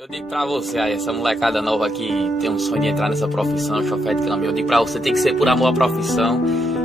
Eu digo pra você aí, essa molecada nova que tem um sonho de entrar nessa profissão, chofer de caminhão, eu digo pra você, tem que ser por amor à profissão.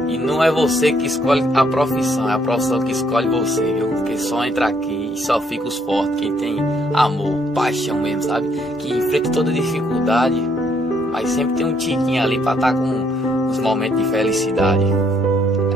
E não é você que escolhe a profissão, é a profissão que escolhe você, viu? Porque só entra aqui e só fica os fortes, quem tem amor, paixão mesmo, sabe? Que enfrenta toda dificuldade, mas sempre tem um tiquinho ali pra estar tá com os momentos de felicidade.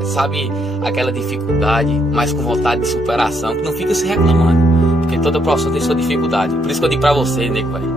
Sabe aquela dificuldade, mas com vontade de superação, que não fica se reclamando porque toda profissão tem sua dificuldade. Por isso que eu digo pra você, nego, velho.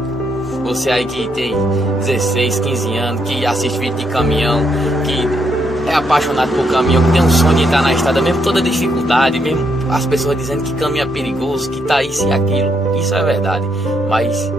Você aí que tem 16, 15 anos, que assiste vídeo de caminhão, que é apaixonado por caminhão, que tem um sonho de entrar na estrada, mesmo toda dificuldade, mesmo as pessoas dizendo que caminho é perigoso, que tá isso e aquilo. Isso é verdade. Mas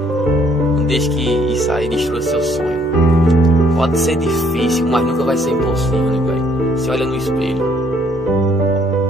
não deixe que isso aí destrua seu sonho. Pode ser difícil, mas nunca vai ser impossível, né, velho? Se olha no espelho.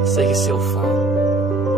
Seja seu fã.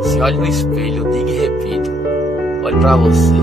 Se olhe no espelho, diga e repita. Olhe para você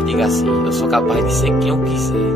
e diga assim: Eu sou capaz de ser quem eu quiser.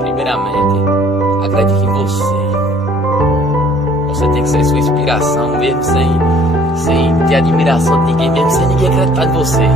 Primeiramente, acredite em você. Você tem que ser sua inspiração, mesmo sem, sem ter admiração de ninguém, mesmo sem ninguém acreditar em você.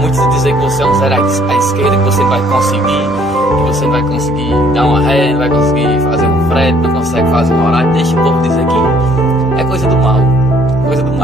Muitos dizem que você é um zero à esquerda, que você vai conseguir, que você vai conseguir dar uma ré, não vai conseguir fazer um frete, não consegue fazer um horário. Deixa o povo dizer que é coisa do mal coisa do mal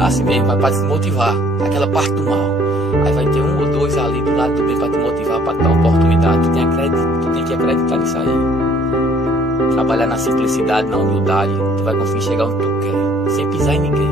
assim mesmo, para te motivar, aquela parte do mal. Aí vai ter um ou dois ali do lado do bem para te motivar, para dar oportunidade. Tu tem, acredit, tu tem que acreditar nisso aí. Trabalhar na simplicidade, na humildade, tu vai conseguir chegar onde tu quer, sem pisar em ninguém.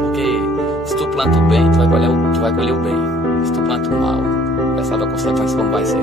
Porque se tu planta o bem, tu vai colher o, tu vai colher o bem. Se tu planta o mal, já sabe a consequência como vai ser?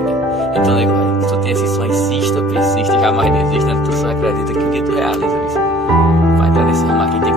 Então, nego, se tu tem esse sonho, insista, persista, jamais desista, tu só acredita que o dia tu realiza isso. Vai entrar nesse ramo aqui,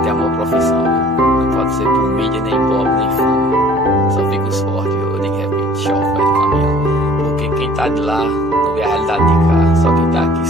Porque quem tá de lá não vê a realidade de cá. Só quem tá aqui